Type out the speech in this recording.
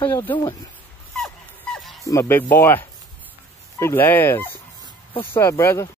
How y'all doing? My big boy. Big Laz. What's up, brother?